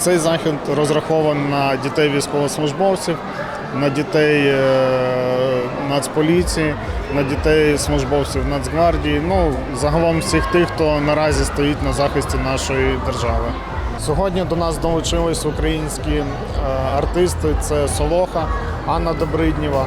Цей захід розрахований на дітей військовослужбовців, на дітей е, Нацполіції, на дітей службовців Нацгвардії. Ну загалом всіх тих, хто наразі стоїть на захисті нашої держави. Сьогодні до нас долучились українські е, артисти: це Солоха, Анна Добриднєва,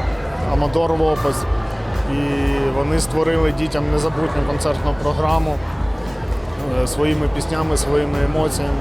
Амадор Лопес. І вони створили дітям незабутню концертну програму е, своїми піснями, своїми емоціями.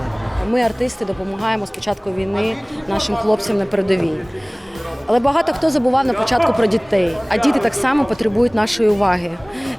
Ми, артисти, допомагаємо з початку війни нашим хлопцям на передовій. Але багато хто забував на початку про дітей, а діти так само потребують нашої уваги.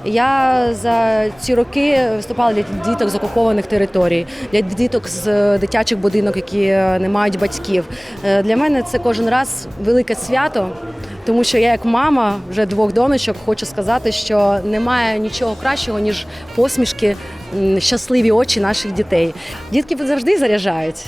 Я за ці роки виступала для діток з окупованих територій, для діток з дитячих будинок, які не мають батьків. Е, Для мене це кожен раз велике свято, тому що я, як мама вже двох донечок, хочу сказати, що немає нічого кращого, ніж посмішки, щасливі очі наших дітей. Дітки завжди заряджають.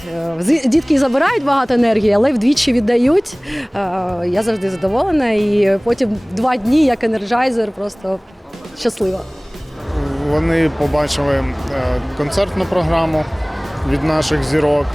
Е, Дітки забирають багато енергії, але вдвічі віддають. Е, Я завжди задоволена. І потім два дні як енерджайзер, просто щаслива. Вони побачили е, концертну програму від наших зірок.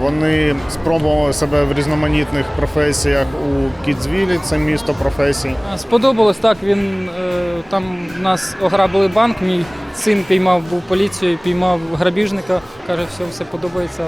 Вони спробували себе в різноманітних професіях у Кідзвілі, це місто професій. Сподобалось так. Він е, там нас ограбили банк. Мій син піймав був поліцію, піймав грабіжника. каже, все, все подобається.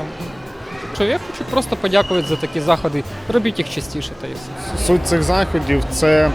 Що я хочу просто подякувати за такі заходи. Робіть їх частіше та все. Суть цих заходів це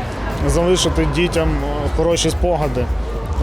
залишити дітям хороші спогади.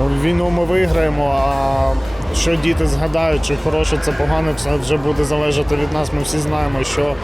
Війну ми виграємо, а що діти згадають, чи хороше це погане, це вже буде залежати від нас. Ми всі знаємо, що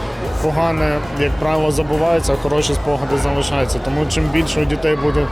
погане, як правило, забувається, а хороші спогади залишаються. Тому чим більше у дітей буде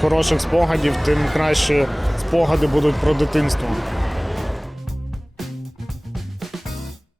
хороших спогадів, тим краще спогади будуть про дитинство.